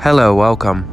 Hello, welcome.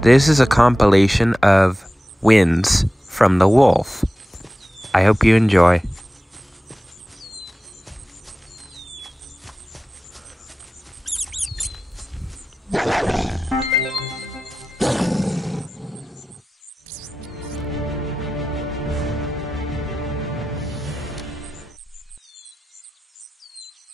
This is a compilation of Winds from the Wolf. I hope you enjoy.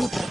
Yeah.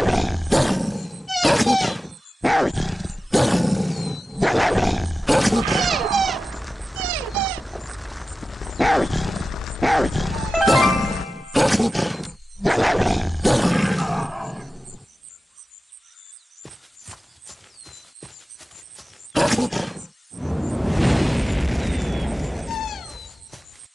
Sorry.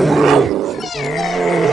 Wow.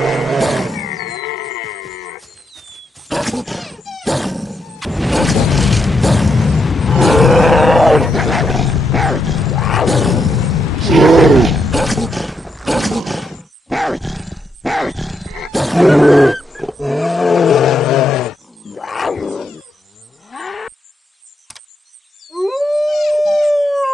Yeah.